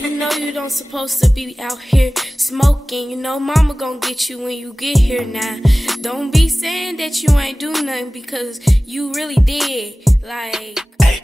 you know you don't supposed to be out here smoking. You know mama gonna get you when you get here now. Don't be saying that you ain't do nothing because you really did. Like, Hey,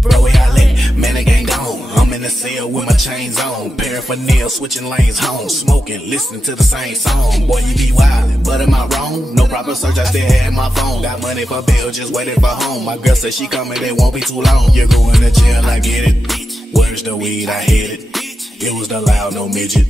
bro, we got lit. Man, the gang gone. I'm in the cell with my chains on. Paraphernalia, switching lanes home. Smoking, listening to the same song. Boy, you be wildin', but am I wrong? Proper search, I still had my phone. Got money for bill, just waiting for home. My girl said she coming, it won't be too long. You're going to jail, I get it. Where's the weed? I hit it. It was the loud, no midget.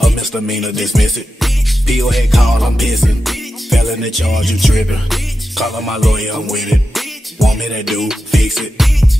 A misdemeanor, dismiss it. Still head call, I'm pissing. Fell in the charge, you tripping. Calling my lawyer, I'm with it. Want me to do, fix it.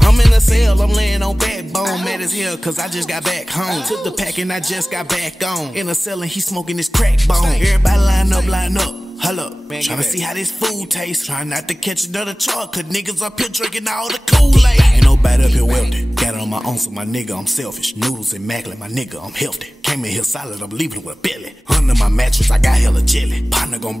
I'm in the cell, I'm laying on backbone. Mad as hell, cause I just got back home. Took the pack and I just got back on. In the cell and he smoking his crack bone. Everybody line up, line up. Hold up, tryna see how this food tastes. Trying not to catch another charge, cause niggas up here drinking all the Kool-Aid. Ain't nobody up here wealthy. Got it on my own, so my nigga, I'm selfish. Noodles and macklin, my nigga, I'm healthy. Came in here solid, I'm leaving with a belly. Under my mattress, I got hella jelly. Partner gon'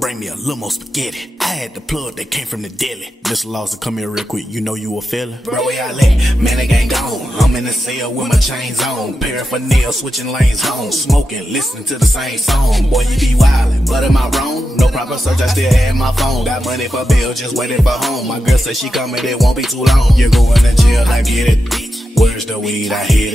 bring me a little more spaghetti. I had the plug that came from the deli. Mr. Lawson, come here real quick. You know you a fella. Bro, where y'all at? Man, they ain't gone. I'm in the cell with my chains on. Paraphernalia, switching lanes home. Smoking, listening to the same song. Boy, you be wildin', but am I wrong? No proper search, I still had my phone. Got money for bill, just waiting for home. My girl said she coming, it won't be too long. You're going to jail, I get it. Where's the weed? I hit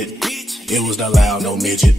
it. It was the loud, no midget.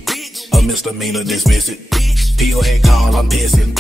A misdemeanor, dismiss it. P.O. head call, I'm pissing.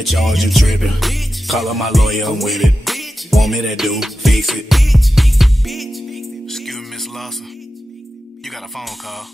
the charge, you tripping. Calling my lawyer, I'm with it. Want me to do, fix it. Excuse me, Miss Lawson. You got a phone call.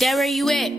that where you at?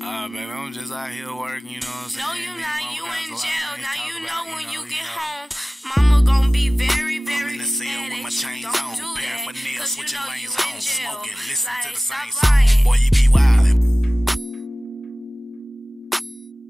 Ah, baby, I'm just out here working, you know what I'm saying? No, you not. You in jail. Now you know when you get home, mama gonna be very, very in the cell mad with my chains Don't on, do that. paraphernalia, 'cause you switching know lanes you on, in smoking, listen to the same song. Boy, you be wildin'.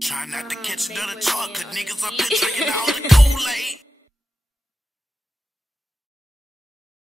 Try not to catch another charge, cause niggas up here drinking all the.